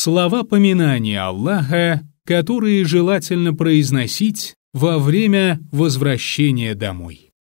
Слова поминания Аллаха, которые желательно произносить во время возвращения домой.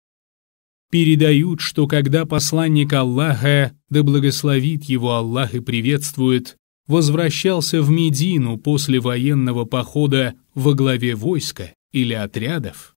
Передают, что когда посланник Аллаха, да благословит его Аллах и приветствует, возвращался в Медину после военного похода во главе войска или отрядов,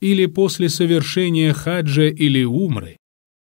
или после совершения хаджа или умры,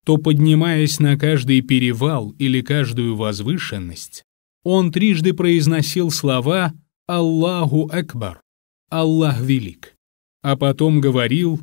то, поднимаясь на каждый перевал или каждую возвышенность, он трижды произносил слова «Аллаху Акбар» — «Аллах велик», а потом говорил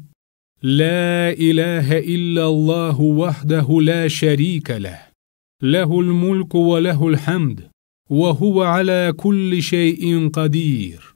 «Ла иляха илляллаху вахдаху ла шарика ля, лахуль мульку ва лахуль хамд, ва хува аля кулли шай'ин кадир,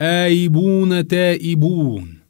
аибун таибун».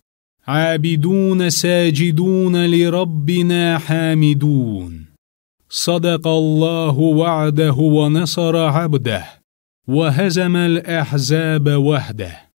عابدون ساجدون لربنا حامدون صدق الله وعده ونصر عبده وهزم الأحزاب وحده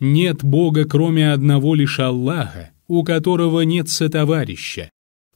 Нет Бога, кроме одного лишь Аллаха, у которого нет сотоварища.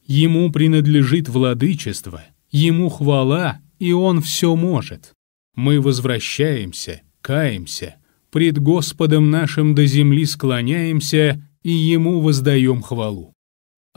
Ему принадлежит владычество, ему хвала, и он все может. Мы возвращаемся, каемся, пред Господом нашим до земли склоняемся и Ему воздаем хвалу.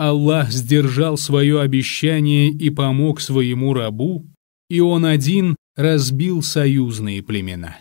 Аллах сдержал свое обещание и помог своему рабу, и Он один разбил союзные племена.